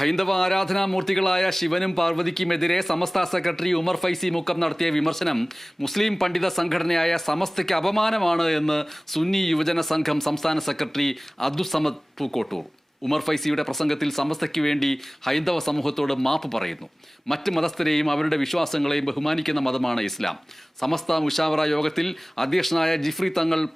ഹൈന്ദവ ആരാധനാമൂർത്തികളായ ശിവനും പാർവതിക്കുമെതിരെ സമസ്ത സെക്രട്ടറി ഉമർ ഫൈസി മുക്കം നടത്തിയ വിമർശനം മുസ്ലിം പണ്ഡിത സംഘടനയായ സമസ്തയ്ക്ക് അപമാനമാണ് എന്ന് സുന്നി യുവജന സംഘം സംസ്ഥാന സെക്രട്ടറി അബ്ദുസമദ് പൂക്കോട്ടൂർ. ഉമർ ഫൈസിയുടെ പ്രസംഗത്തിൽ സമസ്തയ്ക്ക് വേണ്ടി ഹൈന്ദവ സമൂഹത്തോട് മാപ്പ് പറയുന്നു. മറ്റ് മതസ്ഥരെയും അവരുടെ വിശ്വാസങ്ങളെയും ബഹുമാനിക്കുന്ന മതമാണ് ഇസ്ലാം. സമസ്ത മുഷാവറ യോഗത്തിൽ അധ്യക്ഷനായ ജിഫ്രി തങ്ങൾ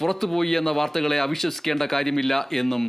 പുറത്തുപോയി എന്ന വാർത്തകളെ അവിശ്വസിക്കേണ്ട കാര്യമില്ല എന്നും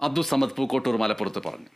അബ്ദുസമദ് പൂക്കോട്ടൂർ മലപ്പുറത്ത് പറഞ്ഞു.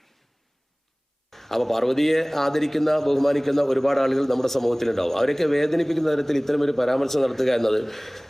അപ്പോൾ പാർവതിയെ ആദരിക്കുന്ന ബഹുമാനിക്കുന്ന ഒരുപാട് ആളുകൾ നമ്മുടെ സമൂഹത്തിലുണ്ടാവും. അവരൊക്കെ വേദനിപ്പിക്കുന്ന തരത്തിൽ ഇത്തരം ഒരു പരാമർശം നടത്തുക എന്നത്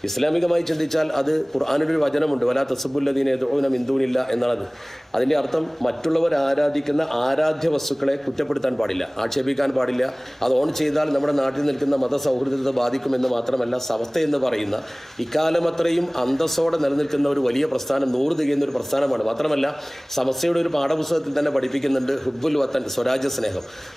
ഇസ്ലാമികമായി ചിന്തിച്ചാൽ അത് ഖുർആാനിന്റെ ഒരു വചനമുണ്ട്. വലാ തസബുല്ലദീനെ ഓനം ഇന്ദൂനില്ല എന്നാണത്. അതിന്റെ അർത്ഥം മറ്റുള്ളവർ ആരാധിക്കുന്ന ആരാധ്യ വസ്തുക്കളെ കുറ്റപ്പെടുത്താൻ പാടില്ല ആക്ഷേപിക്കാൻ പാടില്ല. അത് ഓൺ ചെയ്താൽ നമ്മുടെ നാട്ടിൽ നിൽക്കുന്ന മതസൗഹൃദത്തെ ബാധിക്കുമെന്ന് മാത്രമല്ല സവസ്ഥ എന്ന് പറയുന്ന ഇക്കാലമത്രയും അന്തസ്സോടെ നിലനിൽക്കുന്ന ഒരു വലിയ പ്രസ്ഥാനം നൂറ് തികയുന്ന ഒരു പ്രസ്ഥാനമാണ്. മാത്രമല്ല സമസ്യയുടെ ഒരു പാഠപുസ്തകത്തിൽ തന്നെ പഠിപ്പിക്കുന്നുണ്ട് ഹുബുൽ വത്തൻ സ്വരാജ്യ സ്നേഹം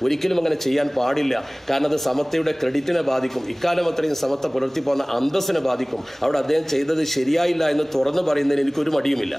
ഒരിക്കലും അങ്ങനെ ചെയ്യാൻ പാടില്ല. കാരണം അത് സമത്തയുടെ ക്രെഡിറ്റിനെ ബാധിക്കും. ഇക്കാലം അത്രയും സമത്ത പുലർത്തിപ്പോന്ന അന്തസ്സിനെ ബാധിക്കും. അവിടെ അദ്ദേഹം ചെയ്തത് ശരിയായില്ല എന്ന് തുറന്നു പറയുന്നതിന് എനിക്കൊരു മടിയുമില്ല.